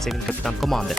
різниця, він капітан команди.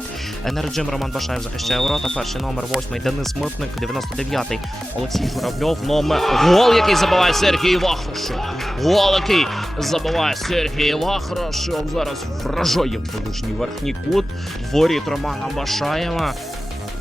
Енерджим Роман Башаєв захищає ворота. Перший номер, восьмий Денис Митник, 99-й Олексій Журавльов. Номер гол, який забиває Сергій Вахрушев. Гол, який забиває Сергій Вахрушев. Зараз вражає в ближній верхній кут. Воріт Романа Башаєва.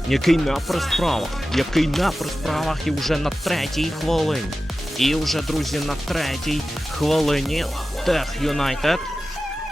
Який не при справах, який не при справах, і вже на третій хвилині. І вже, друзі, на третій хвилині Тех Юнайтед.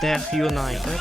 Тех Юнайтед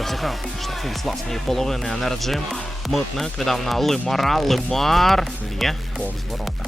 розіграв штрафний з власної половини Енерджим. Митник віддав на Лимара. Лимар є повз ворота.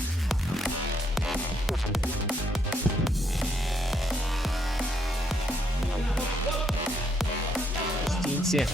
Стінці.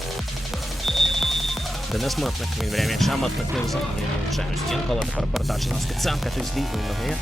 Денис Митник він время м'яча, Митник не взагалі заміняє стінку, але тепер передача на Скиценка, ти з лівої ноги.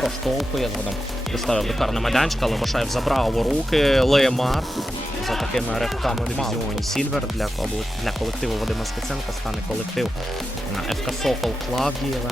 Проштовхує, згодом доставив до карного майданчика, але Башаєв забрав у руки Лемар. За такими ривками в дивізіоні Сільвер для, для колективу Вадима Скиценка стане колектив ФК Сокол Клавдієве.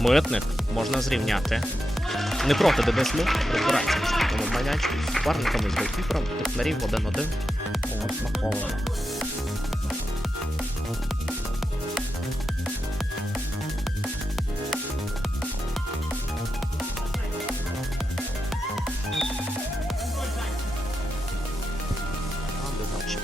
Митник можна зрівняти. Не проти Денис Мит, розбирається на штрафному майданчику з голкіпером, технарів 1-1. Ось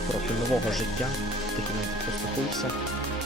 проти нового життя. Тих навіть поступився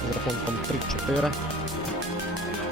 з рахунком 3-4.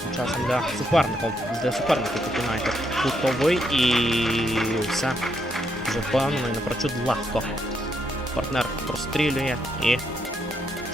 Тим часом для суперників, для суперників тут Юнайтед кутовий і все вже впевнено і напрочуд легко. Партнер прострілює і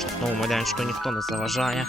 штрафному майданчику ніхто не заважає,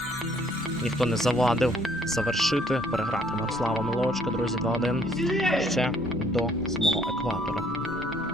ніхто не завадив завершити, переграти Мирослава Миловочка, друзі, 2-1 ще до самого екватора.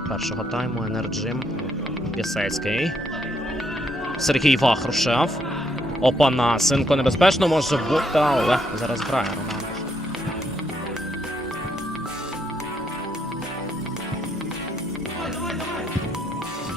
Першого тайму Енерджим Пісецький. Сергій Вахрушев. Опанасенко небезпечно може бути, але зараз грає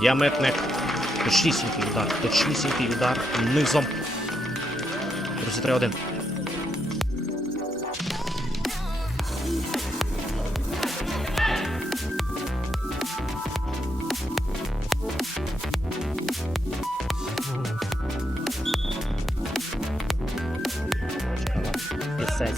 Роман. Митник. Точнісінький удар. Точнісінький удар низом. Друзі, 3-1.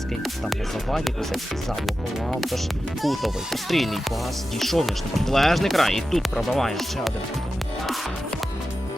Пісецький там на заваді, Пісецький заблокував, тож кутовий пострільний пас, дійшов між на протилежний край, і тут пробиває ще один.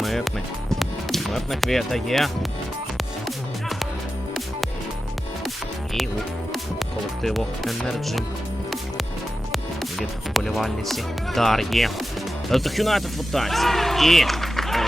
Митник. Митник віддає. І у колективу Energy від вболівальниці Дар'ї. Юнайтед в атаці. І е,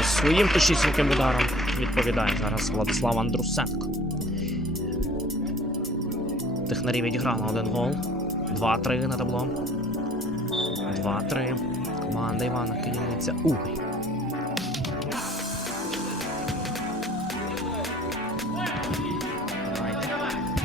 своїм точнісіньким ударом відповідає зараз Владислав Андрусенко. Технарі відіграли один гол. 2-3 на табло. 2-3. Команда Івана Кияниця. Угрі.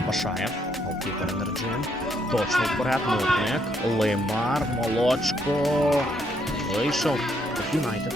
Башаєв. Голкіпер Енерджим. Точно вперед. Мутник. Лимар. Молочко. Вийшов. Юнайтед.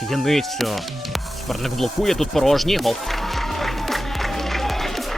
Кияницю. Суперник блокує. Тут порожній. Гол.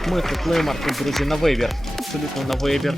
Лимар тут, друзі, на вибір. Абсолютно на вибір.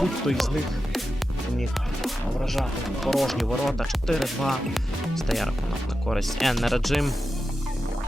Будь-хто із них міг вражати порожні ворота. 4-2. Стає рахунок на користь Енерджим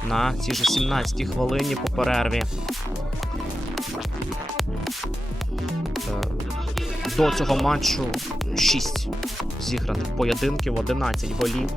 на цій же 17-й хвилині по перерві. Е, До цього матчу 6 зіграних поєдинків, 11 голів,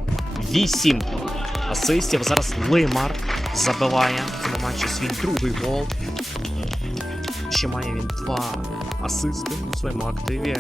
8 асистів. Зараз Лимар забиває в матчі свій другий гол. Ще має він два асисти у своєму активі.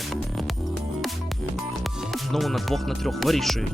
Знову на двох на трьох вирішують.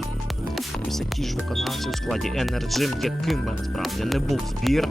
Ось ті ж виконавці у складі Energy, яким би насправді не був збір.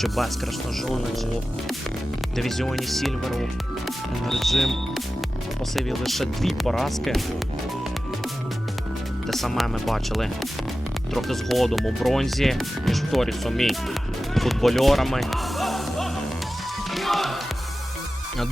Чи без красножовного дивізіоні Сільверу у пасиві лише дві поразки. Те саме ми бачили трохи згодом у бронзі між Торісом і футбольорами.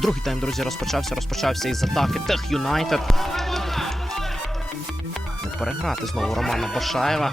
Другий тайм, друзі, розпочався. Розпочався із атаки Тех Юнайтед. Переграти знову Романа Башаєва.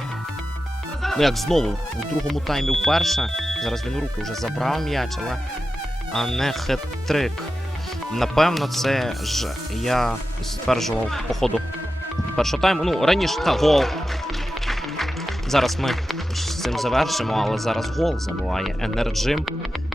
Ну як знову, у другому таймі вперше. Зараз він у руки вже забрав м'яч, але. А не хет-трик. Напевно, це ж я стверджував по ходу першого тайму. Ну, раніше та гол. Зараз ми з цим завершимо, але зараз гол забуває Енерджим.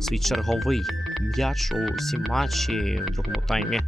Свій черговий м'яч у сім матчі в другому таймі.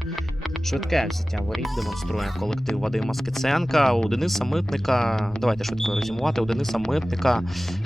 Швидке взяття воріт демонструє колектив Вадима Скиценка. У Дениса Митника. Давайте швидко резюмувати. У Дениса Митника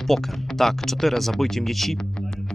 покер. Так, чотири забиті м'ячі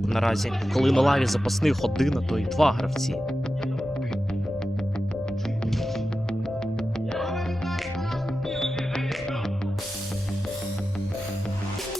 наразі. Коли на лаві запасних один, то й два гравці.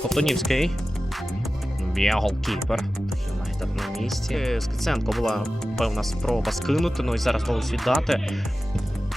Коптонівський. Є голкіпер. На місці. Скиценко була певна спроба скинути, ну і зараз можуть віддати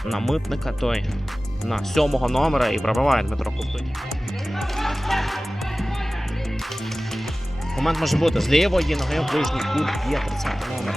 на митника той на сьомого номера і пробиває Дмитро Ковтунів. Момент може бути з лівої ноги в ближній кут є 30 номер.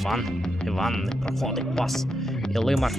Іван. Іван не проходить пас. І Лимар.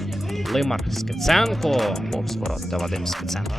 Лимар Скиценко. Повз ворот та Вадим Скиценко.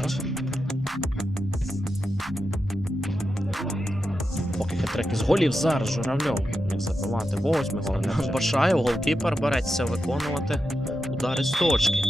Хитрик із голів зараз Журавльов міг забивати восьми гол. Башаєв, голкіпер береться виконувати удари з точки.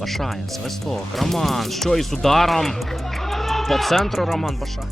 Башаєв, свисток, Роман. Що із ударом? По центру Роман Башаєв.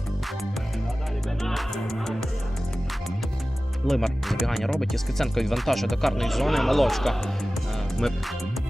Лимар забігання робить і Скиценко відвантажує до карної зони. Молочка. Е, Ми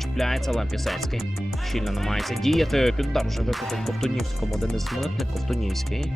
чіпляється Лампісецький. Щільно намагається діяти. Під удар вже викотив Ковтунівському. Денис Митник, Ковтунівський.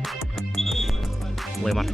Лимар.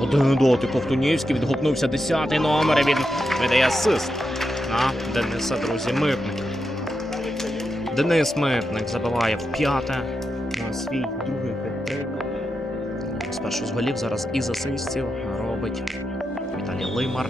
Один доти Ковтунівський відгукнувся 10-й номер. і Він видає асист на Дениса, друзі, Митник. Денис Митник забиває в п'яте на свій другий хет-трик. Спершу з голів зараз із асистів робить Віталій Лимар.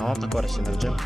Ну, на користь Енерджим.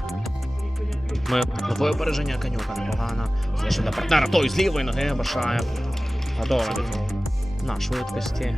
Ми нове опереження конюка непогано. Залишив партнера той з лівої ноги башає. Цього. На швидкості.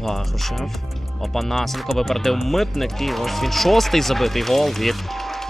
Вахрушев. Опанасенко випередив митник. І ось він шостий забитий гол від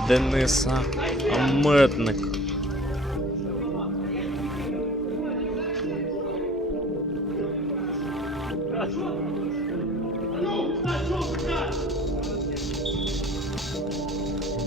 Дениса Митник.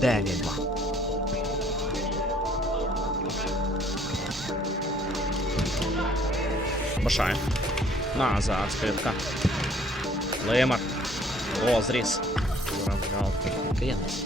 Дев'ять два. Башає. Назад скрипка. Лимар. Розріз. Журавляв. Киянець.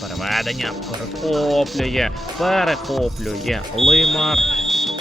Переведення. Перехоплює. Перехоплює. Лимар.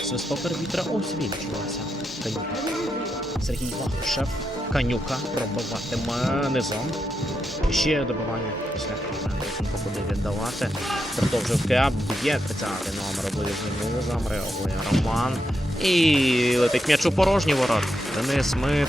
Свисток арбітра. Ось він чувався. Канюка. Сергій Вахушев. Канюка пробиватиме низом. Ще добивання після буде віддавати. Продовжив кеп, б'є 30-й номер оближній низом, реагує Роман. І летить м'яч у порожній ворот. Денис Мит.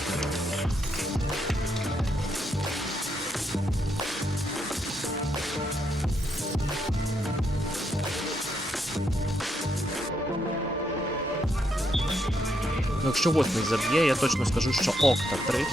Ну, якщо восьмий заб'є, я точно скажу, що Окта трик.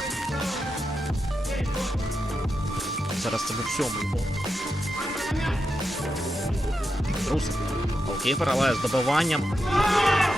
Зараз це був сьомий гол. Русик. Голкіпер, але з добиванням.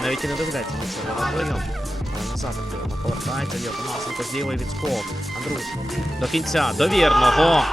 Навіть і не доведеться нічого робити. Але назад активно повертається Ліо Панасенко з відскок. Андрус. До кінця. Довірного.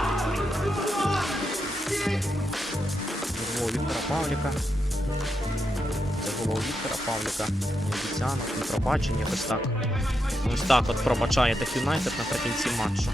Це Віктора Павліка. Це було у Віктора Павліка. Не обіцянок, пробачення. Ось так. Ось так от пробачає Тек Юнайтед наприкінці матчу.